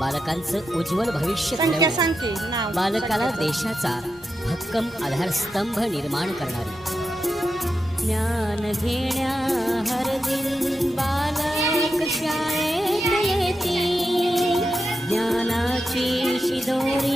बालकांचं उज्ज्वल भविष्य बालकाला. देशाचा भक्कम आधारस्तंभ निर्माण करणारी. ज्ञान घेण्या हर दिन बालक शाळेत येते ज्ञानाची शिदोरी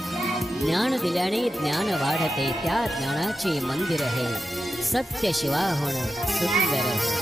ज्ञान दिल्याने ज्ञान वाढते त्या ज्ञानाचे मंदिर हे सत्य शिवा होणं सुंदर हे.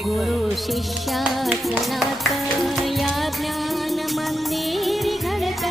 गुरु शिष्याचं नातं या ज्ञान मंदिर घडत.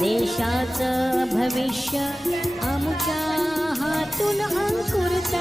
देशाचं भविष्य आमच्या हातून अंकुरत.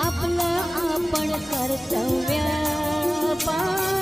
आपलं आपण कर्तव्य पार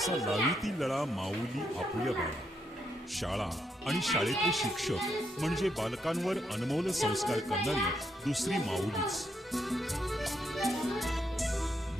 असा जसा लळा माऊली आपुल्या बाळा. शाळा आणि शाळेतले शिक्षक म्हणजे बालकांवर अनमोल संस्कार करणारी दुसरी माऊलीच.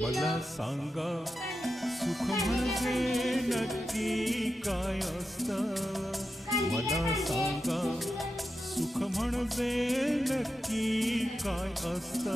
मला सांगा सुख म्हणजे नक्की काय असत? मला सांगा सुख म्हणजे नक्की काय असत?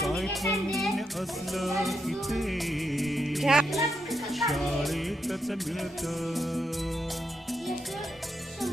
काय पुण्य असलं की ते शाळेतच मिळत.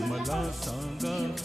मला सांगा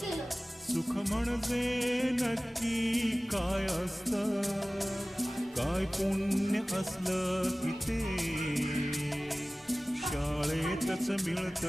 सुख म्हणजे नक्की काय असत? काय पुण्य असलं की ते शाळेतच मिळत.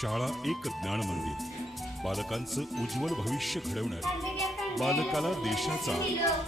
शाळा एक ज्ञान मंदिर. बालकांचं उज्ज्वल भविष्य घडवणार. बालकाला देशाचा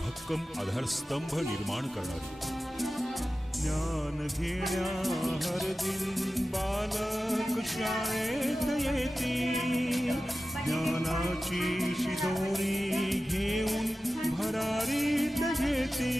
भक्कम आधारस्तंभ निर्माण करणारी. ज्ञान घेण्या हर दिन बालक शाळेत येते. ज्ञानाची शिदोरी घेऊन भरारीत घेते.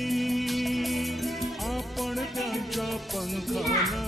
आपण त्यांच्या पंखाला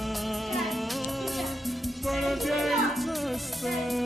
बळ द्यायचं असतं.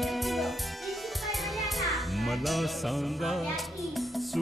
मला सांगा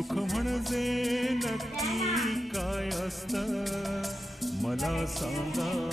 सुख म्हणजे नक्की काय असत? मला सांगा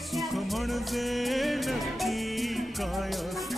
सुख म्हणजे नक्की काय असत?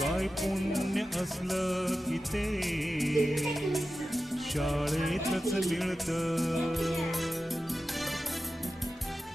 काय पुण्य असलं की ते? शाळेतच मिळत.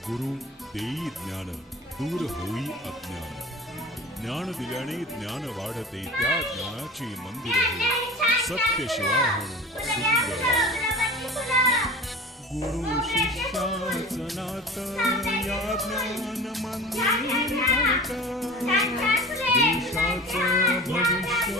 गुरु देई ज्ञान दूर होई अज्ञान. ज्ञान दिल्याने ज्ञान वाढते त्या ज्ञानाची मंदिर हे सत्य शिवा होणं सुंदर गुरु शिष्याचं नातं या ज्ञान मंदिर देशाचं भविष्य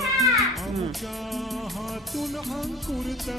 आमच्या हातून अंकुरत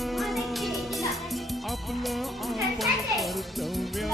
आपलं आपण कर्तव्य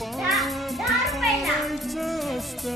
पार पाडायचं असतं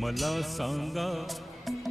मला सांगा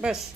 Bas.